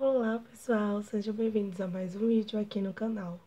Olá pessoal, sejam bem-vindos a mais um vídeo aqui no canal.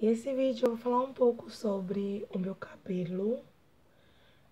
E esse vídeo eu vou falar um pouco sobre o meu cabelo,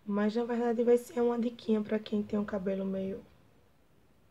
mas na verdade vai ser uma diquinha para quem tem um cabelo meio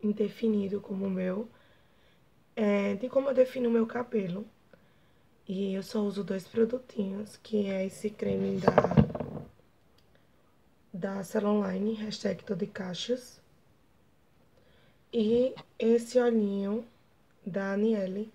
indefinido como o meu, é, de como eu defino o meu cabelo. E eu só uso dois produtinhos, que é esse creme da, da Salonline, hashtag todo de e esse olhinho da Aniele.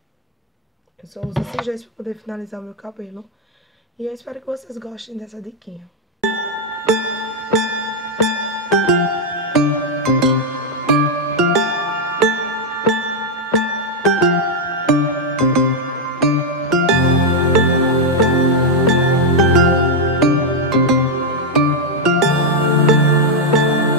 Eu só uso esses dois para poder finalizar o meu cabelo. E eu espero que vocês gostem dessa diquinha.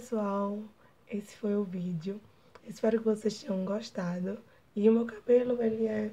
Pessoal, esse foi o vídeo. Espero que vocês tenham gostado. E o meu cabelo, ele é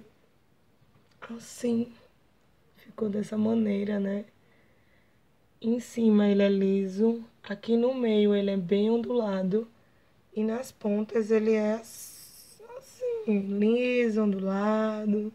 assim. Ficou dessa maneira, né? Em cima ele é liso. Aqui no meio ele é bem ondulado. E nas pontas ele é assim, liso, ondulado,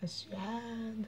cacheado.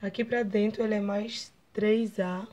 Aqui pra dentro ele é mais 3A.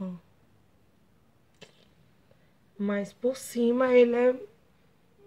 Ó. Mas por cima ele é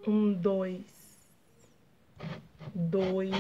um dois. Dois.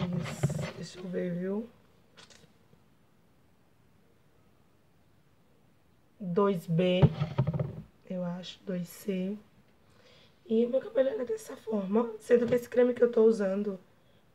Deixa eu ver, viu? Dois B, eu acho, dois C. E meu cabelo é dessa forma, sendo que esse creme que eu tô usando,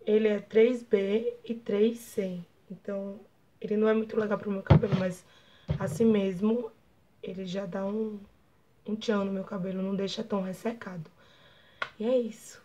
ele é 3B e 3C. Então, ele não é muito legal pro meu cabelo, mas assim mesmo, ele já dá um um tchan no meu cabelo, não deixa tão ressecado. E é isso.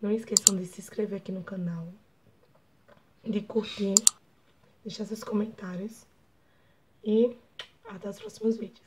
Não esqueçam de se inscrever aqui no canal, de curtir, deixar seus comentários e até os próximos vídeos.